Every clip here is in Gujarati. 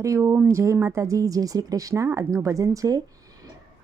હરિઓમ જય માતાજી, જય શ્રી કૃષ્ણ. આજનું ભજન છે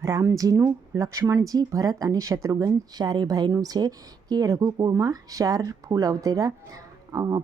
રામજીનું લક્ષ્મણજી, ભરત અને શત્રુઘ્ન ચારે ભાઈનું છે કે રઘુકુળમાં શાર ફૂલ અવતેરા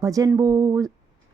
ભજન બહુ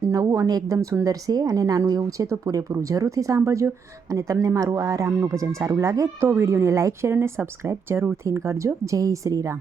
નવું અને એકદમ સુંદર છે અને નાનું એવું છે તો પૂરેપૂરું જરૂરથી સાંભળજો અને તમને મારું આ રામનું ભજન સારું લાગે તો વિડીયોને લાઇક શેર અને સબસ્ક્રાઈબ જરૂરથી કરજો. જય શ્રી રામ.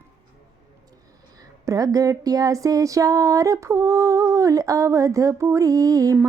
પ્રગટ્યા સે ચાર ફૂલ અવધપુરીમાં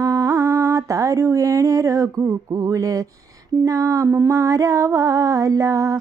તારું એણે રઘુકુલ નામ મારા વાલા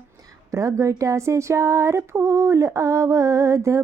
પ્રગટ્યા સે ચાર ફૂલ અવધપુરીમાં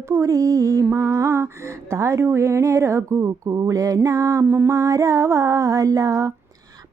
તારું એણે રઘુકુળ નામ મારા વાલા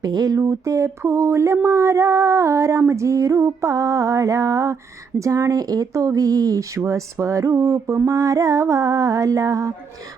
પેલું તે ફૂલ મારા રામજી રૂપાળા. જાણે એ તો વિશ્વ સ્વરૂપ મારા વાલા.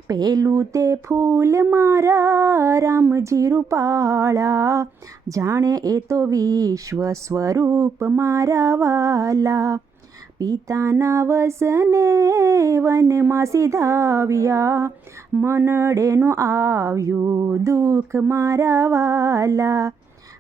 પેલું તે ફૂલ મારા રામજી રૂપાળા. જાણે એ તો વિશ્વ સ્વરૂપ મારા વાલા. પિતાના વસને વનમાં સીધાવ્યા. મનડેનો આવ્યું દુઃખ મારા વાલા.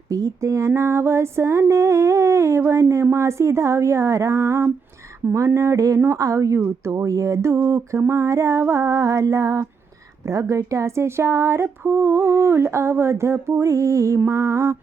પિતાના વસને વનમાં સીધાવ્યા રામ. મનડેનો આવ્યું તોય દુઃખ મારા વાલા. પ્રગટાશે ચાર ફૂલ અવધપુરીમાં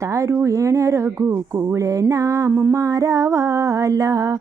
તારું એણે રઘુકુળ નામ મારા વાલા.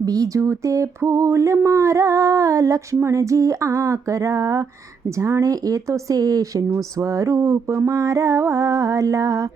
બીજું તે ફૂલ મારા લક્ષ્મણજી આકરા. જાણે એ તો શેષનું સ્વરૂપ મારા વાલા.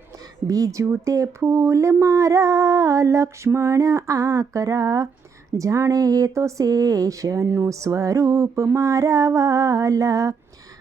બીજું તે ફૂલ મારા લક્ષ્મણ આકરા. જાણે એ તો શેષનું સ્વરૂપ મારા વાલા.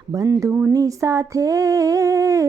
બંધુની સાથે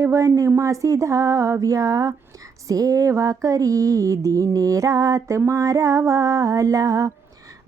વનમાં સીધાવ્યા. સેવા કરી દિને રાત મારા વાલા.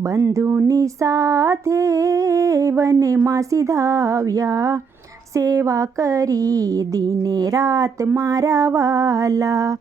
બંધુની સાથે વનમાં સીધાવ્યા. સેવા કરી દિને રાત મારા વાલા.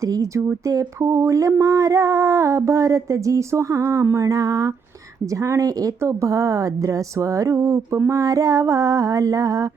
ત્રીજું તે ફૂલ મારા ભરતજી સોહામણા. જાણે એ તો ભદ્ર સ્વરૂપ મારા વાલા.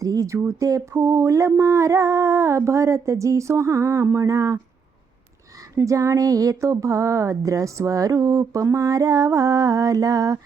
ત્રીજું તે ફૂલ મારા ભરતજી સોહામણા. જાણે એ તો ભદ્ર સ્વરૂપ મારા વાલા.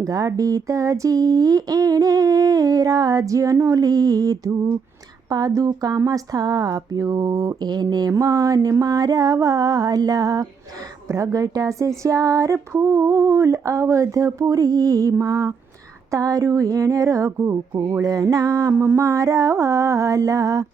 ગાડી તજી એણે રાજ્યનો લીધું. પાદુકામાં સ્થાપ્યો એને મન મારા વાલા. પ્રગટાશે શ્યાર ફૂલ અવધપુરીમાં. તારું એણે રઘુકુળ નામ મારા વાલા.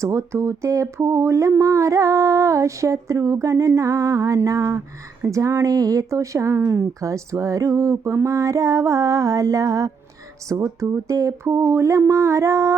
સોથું તે ફૂલ મારા શત્રુઘ્ન નાના. જાણે એ તો શંખ સ્વરૂપ મારા વાલા. સોથું તે ફૂલ મારા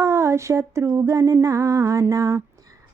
શત્રુઘ્ન નાના.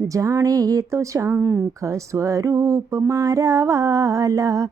જાણે એ તો શંખ સ્વરૂપ મારા વાલા.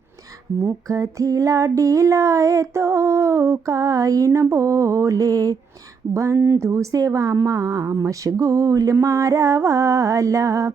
મુખથી લાડીલા એ તો કાંઈ ન બોલે. બંધુ સેવામાં મશગુલ મારા વાલા.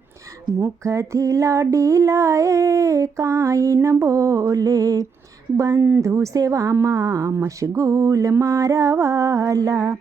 મુખથી લાડીલા એ કાંઈ ન બોલે. બંધુ સેવામાં મશગુલ મારા વાલા.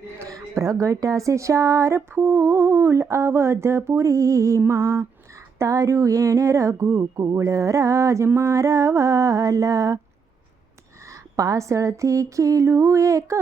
પ્રગટાશે ચાર ફૂલ અવધપુરીમાં. તારું એણે રઘુકુળ રાજ મારા વાલા પાછળથી ખીલું એક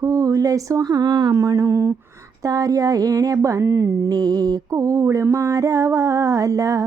ફૂલ સોહામણું. તાર્યા એણે બંને કુળ મારા વાલા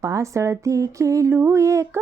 પાછળથી ખીલું એક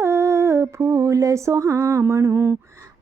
ફૂલ સોહામણું.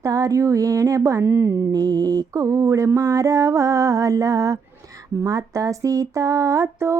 તાર્યું એણે બંને કુળ મારા વાલા. માતા સીતા તો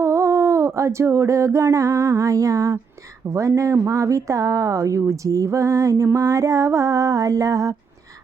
અજોડ ગણાયા. વનમાં વિતાવ્યું જીવન મારા વાલા.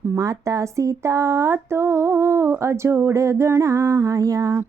માતા સીતા તો અજોડ ગણાયા.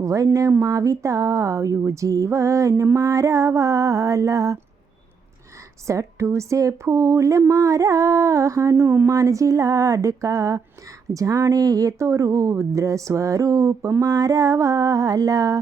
વનમાં વિતાવ્યું જીવન મારા વાલા. સઠ્ઠું સે ફૂલ મારા હનુમાનજી લાડકા જાણે એ તો રુદ્ર સ્વરૂપ મારા વાલા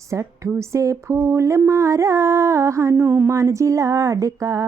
સઠ્ઠું સે ફૂલ મારા હનુમાનજી લાડકા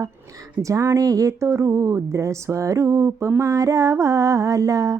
જાણે એ તો રુદ્ર સ્વરૂપ મારા વાલા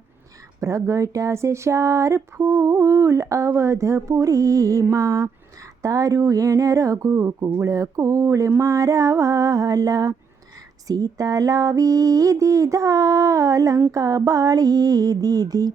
પ્રગટ્યા છે શાર ફૂલ અવધપુરીમાં તારું એણે રઘુકુળ કુળ મારા વાલા સીતા લાવી દીધા લંકા બાળી દીધી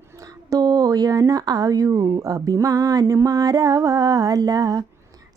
તોયન આવ્યું અભિમાન મારા વાલા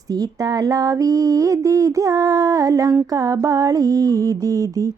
સીતા લાવી દીધા લંકા બાળી દીધી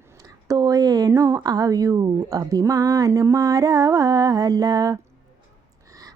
તો આવ્યું અભિમાન મારા વાલા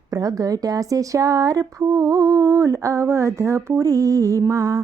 પ્રગટ્યા છે ચાર ફૂલ અવધપુરીમાં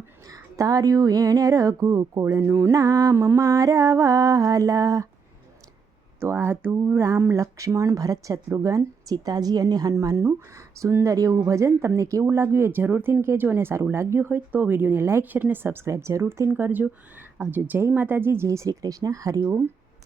તાર્યું એણે રઘુકુળનું નામ મારા વાલા તો આ હતું રામ લક્ષ્મણ ભરત શત્રુઘ્ન સીતાજી અને હનુમાનનું સુંદર એવું ભજન. તમને કેવું લાગ્યું એ જરૂરથી કહેજો અને સારું લાગ્યું હોય તો વિડીયોને લાઇક શેર અને સબસ્ક્રાઈબ જરૂરથી કરજો. આવજો જય માતાજી, જય શ્રી કૃષ્ણ. હરિઓમ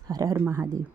હર હર મહાદેવ.